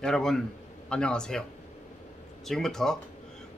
여러분 안녕하세요. 지금부터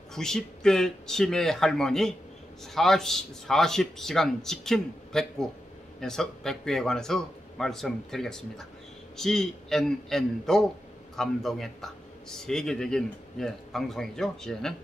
90대 치매 할머니 40, 40시간 지킨 백구에서 백구에 관해서 말씀드리겠습니다. CNN도 감동했다. 세계적인 예, 방송이죠. CNN.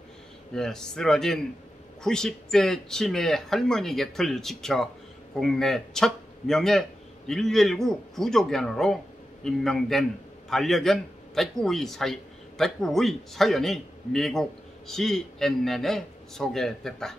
예, 쓰러진 90대 치매 할머니 곁을 지켜 국내 첫 명예 119 구조견으로 임명된 반려견 백구의, 사이, 백구의 사연이 미국 CNN에 소개됐다.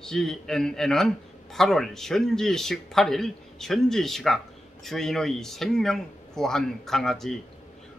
CNN은 8월 현지 시 8일 현지 시각 주인의 생명 구한 강아지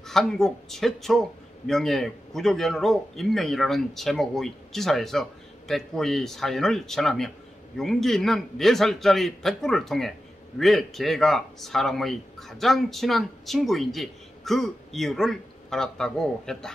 한국 최초 명예 구조견으로 임명이라는 제목의 기사에서 백구의 사연을 전하며 용기 있는 4살짜리 백구를 통해 왜 개가 사람의 가장 친한 친구인지 그 이유를 알았다고 했다.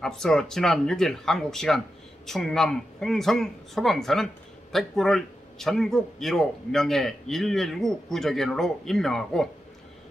앞서 지난 6일 한국 시간 충남 홍성 소방서는 백구를 전국 1호 명예 119 구조견으로 임명하고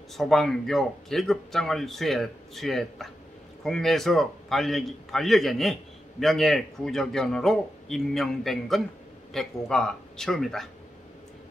소방교 계급장을 수혜, 수혜했다. 국내에서 반려, 반려견이 명예 구조견으로 임명된 건 백구가 처음이다.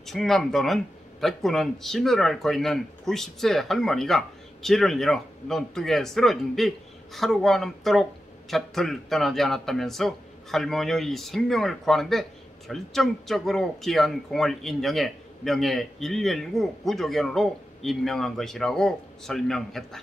충남도는 백구는 치매를 앓고 있는 90세 할머니가 길을 잃어 논둑에 쓰러진 뒤 하루가 넘도록 곁을 떠나지 않았다면서 할머니의 생명을 구하는데 결정적으로 기여한 공을 인정해 명예 119 구조견으로 임명한 것이라고 설명했다.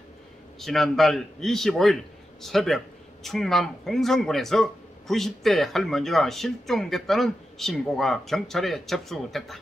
지난달 25일 새벽 충남 홍성군에서 90대 할머니가 실종됐다는 신고가 경찰에 접수됐다.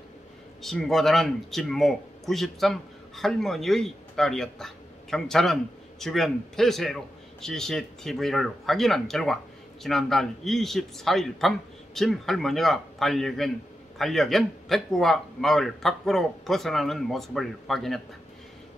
신고자는 김모 93 할머니의 딸이었다. 경찰은 주변 폐쇄로 CCTV를 확인한 결과 지난달 24일 밤 김 할머니가 반려견, 반려견 백구와 마을 밖으로 벗어나는 모습을 확인했다.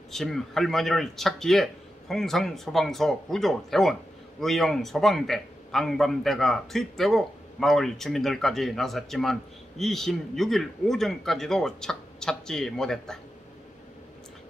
김 할머니를 찾기에 홍성소방서 구조대원, 의용소방대, 방범대가 투입되고 마을 주민들까지 나섰지만 26일 오전까지도 찾, 찾지 못했다.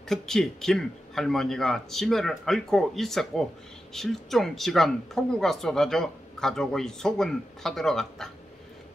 특히 김 할머니가 치매를 앓고 있었고 실종지간 폭우가 쏟아져 가족의 속은 타들어갔다.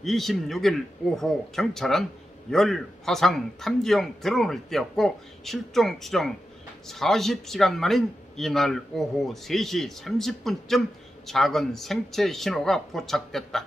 26일 오후 경찰은 열 화상 탐지용 드론을 띄웠고 실종 추정 40시간 만인 이날 오후 3시 30분쯤 작은 생체 신호가 포착됐다.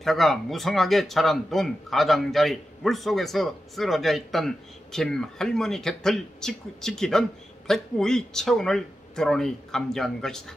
벼가 무성하게 자란 논 가장자리 물속에서 쓰러져 있던 김 할머니 곁을 지키던 백구의 체온을 드론이 감지한 것이다.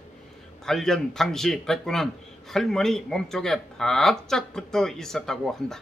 발견 당시 백구는 할머니 몸쪽에 바짝 붙어 있었다고 한다.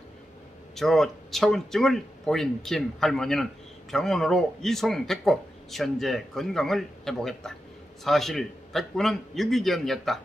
저 체온증을 보인 김 할머니는 병원으로 이송됐고 현재 건강을 회복했다. 사실 백구는 유기견이었다.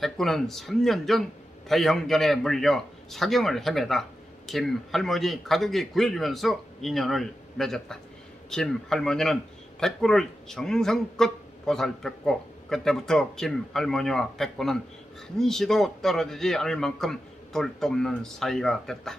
백구는 3년 전 대형견에 물려 사경을 헤매다 김 할머니 가족이 구해주면서 인연을 맺었다. 김 할머니는 백구를 정성껏 보살폈고 그때부터 김 할머니와 백구는 한시도 떨어지지 않을 만큼 돌돔는 사이가 됐다.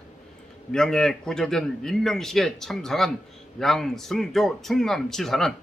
명예구조견 임명식에 참석한 양승조 충남지사는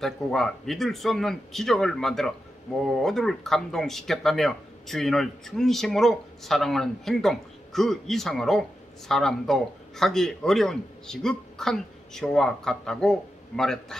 백구가 믿을 수 없는 기적을 만들어 모두를 감동시켰다며 주인을 중심으로 사랑하는 행동 그 이상으로 사람도 하기 어려운 지극한 쇼와 같다고 말했다.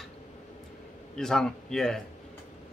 이상 예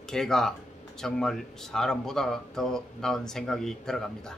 개가 정말 사람보다 더 나은 생각이 들어갑니다.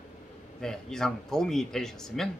네 이상 도움이 되셨으면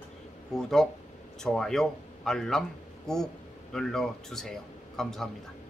구독, 좋아요, 알람 꾹 눌러주세요. 감사합니다.